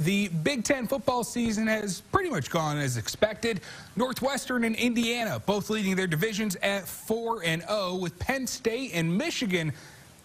The Big Ten football season has pretty much gone as expected. Northwestern and Indiana both leading their divisions at 4 and 0, with Penn State and Michigan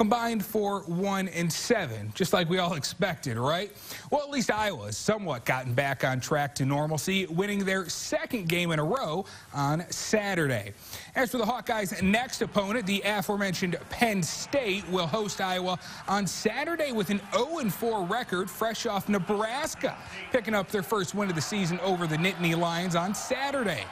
combined for one and seven, just like we all expected, right? Well, at least Iowa has somewhat gotten back on track to normalcy, winning their second game in a row on Saturday. As for the Hawkeyes' next opponent, the aforementioned Penn State will host Iowa on Saturday with an 0-4 record, fresh off Nebraska, picking up their first win of the season over the Nittany Lions on Saturday.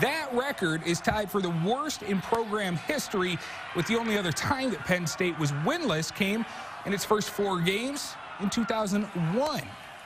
That record is tied for the worst in program history, with the only other time that Penn State was winless came in its first four games in 2001.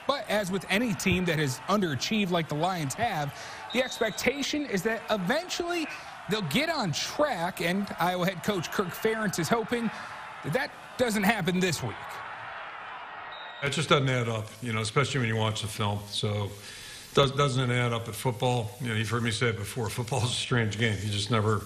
But as with any team that has underachieved like the Lions have, the expectation is that eventually they'll get on track, and Iowa head coach Kirk Ferentz is hoping that that doesn't happen this week. It just doesn't add up, you know, especially when you watch the film. So does, doesn't it add up at football? You know, you've heard me say it before. Football is a strange game. You just never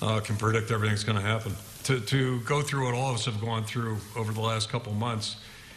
uh, can predict everything's going to happen. To, to go through what all of us have gone through over the last couple months,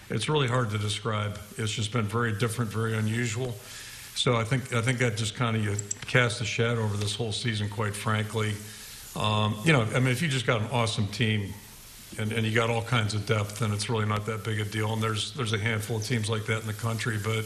it's really hard to describe. It's just been very different, very unusual. So I think I think that just kind of cast a shadow over this whole season, quite frankly. Um, you know, I mean, if you just got an awesome team and, and you got all kinds of depth, then it's really not that big a deal. And there's there's a handful of teams like that in the country, but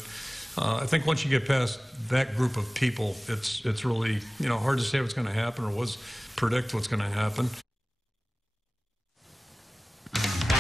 uh, I think once you get past that group of people, it's it's really you know hard to say what's going to happen or was predict what's going to happen.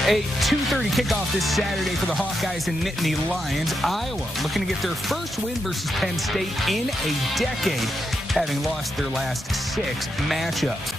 A 2.30 kickoff this Saturday for the Hawkeyes and Nittany Lions. Iowa looking to get their first win versus Penn State in a decade, having lost their last six matchups.